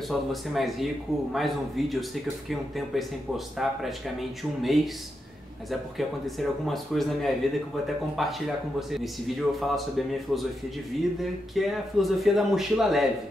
pessoal do Você Mais Rico, mais um vídeo. Eu sei que eu fiquei um tempo aí sem postar, praticamente um mês, mas é porque aconteceram algumas coisas na minha vida que eu vou até compartilhar com vocês. Nesse vídeo eu vou falar sobre a minha filosofia de vida, que é a filosofia da mochila leve.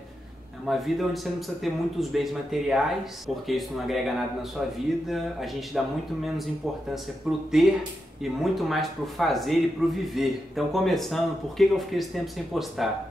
É uma vida onde você não precisa ter muitos bens materiais, porque isso não agrega nada na sua vida. A gente dá muito menos importância para o ter e muito mais para o fazer e para o viver. Então, começando, por que eu fiquei esse tempo sem postar?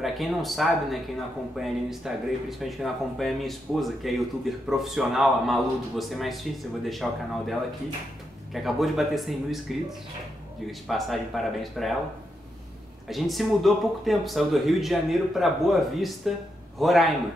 Para quem não sabe, né, quem não acompanha ali no Instagram, e principalmente quem não acompanha minha esposa, que é youtuber profissional, a Malu do Você Mais Difícil, eu vou deixar o canal dela aqui, que acabou de bater 100 mil inscritos, diga de passagem, parabéns para ela. A gente se mudou há pouco tempo, saiu do Rio de Janeiro para Boa Vista, Roraima.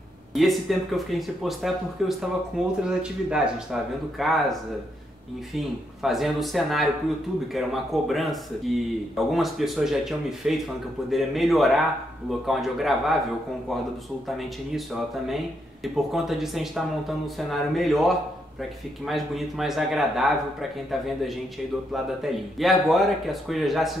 E esse tempo que eu fiquei sem postar é porque eu estava com outras atividades, a gente estava vendo casa, enfim, fazendo o cenário para o YouTube, que era uma cobrança que algumas pessoas já tinham me feito, falando que eu poderia melhorar o local onde eu gravava, eu concordo absolutamente nisso, ela também. E por conta disso a gente está montando um cenário melhor para que fique mais bonito, mais agradável para quem está vendo a gente aí do outro lado da telinha. E agora que as coisas já se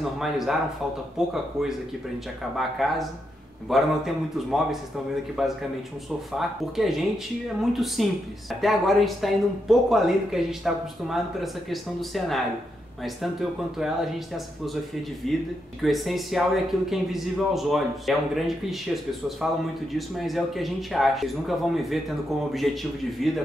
normalizaram, falta pouca coisa aqui para a gente acabar a casa, Embora não tenha muitos móveis, vocês estão vendo aqui basicamente um sofá, porque a gente é muito simples. Até agora a gente está indo um pouco além do que a gente está acostumado por essa questão do cenário. Mas tanto eu quanto ela, a gente tem essa filosofia de vida, de que o essencial é aquilo que é invisível aos olhos. É um grande clichê, as pessoas falam muito disso, mas é o que a gente acha. Eles nunca vão me ver tendo como objetivo de vida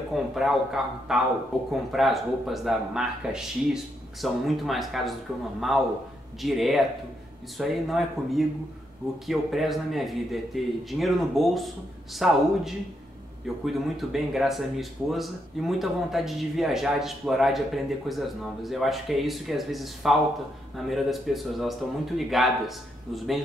comprar o carro tal, ou comprar as roupas da marca X, que são muito mais caras do que o normal, direto. Isso aí não é comigo o que eu prezo na minha vida é ter dinheiro no bolso, saúde, eu cuido muito bem graças à minha esposa e muita vontade de viajar, de explorar, de aprender coisas novas. Eu acho que é isso que às vezes falta na maioria das pessoas. Elas estão muito ligadas nos bens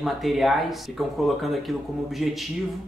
materiais, ficam colocando aquilo como objetivo,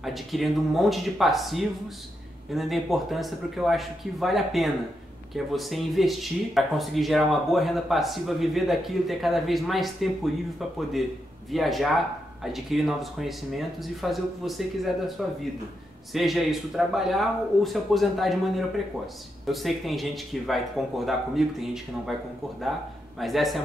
adquirindo um monte de passivos e não dá importância porque eu acho que vale a pena que é você investir para conseguir gerar uma boa renda passiva, viver daquilo, ter cada vez mais tempo livre para poder viajar, adquirir novos conhecimentos e fazer o que você quiser da sua vida. Seja isso trabalhar ou se aposentar de maneira precoce. Eu sei que tem gente que vai concordar comigo, tem gente que não vai concordar, mas essa é a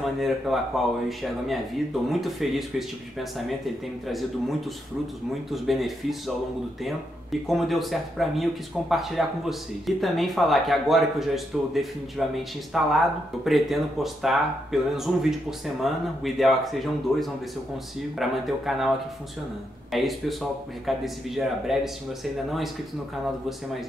maneira pela qual eu enxergo a minha vida. Estou muito feliz com esse tipo de pensamento, ele tem me trazido muitos frutos, muitos benefícios ao longo do tempo e como deu certo para mim, eu quis compartilhar com vocês. E também falar que agora que eu já estou definitivamente instalado, eu pretendo postar pelo menos um vídeo por semana. O ideal é que sejam dois, vamos ver se eu consigo, para manter o canal aqui funcionando. É isso, pessoal. O recado desse vídeo era breve. Se você ainda não é inscrito no canal do Você Mais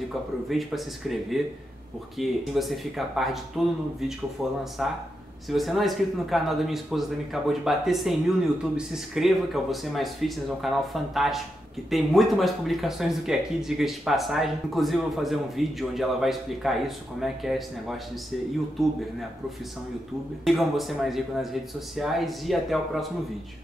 Rico, aproveite para se inscrever, porque assim você fica a par de todo no vídeo que eu for lançar. Se você não é inscrito no canal da minha esposa, também acabou de bater 100 mil no YouTube, se inscreva, que é o Você Mais Fitness, é um canal fantástico que tem muito mais publicações do que aqui, diga de passagem. Inclusive eu vou fazer um vídeo onde ela vai explicar isso, como é que é esse negócio de ser youtuber, né, a profissão youtuber. Sigam você mais rico nas redes sociais e até o próximo vídeo.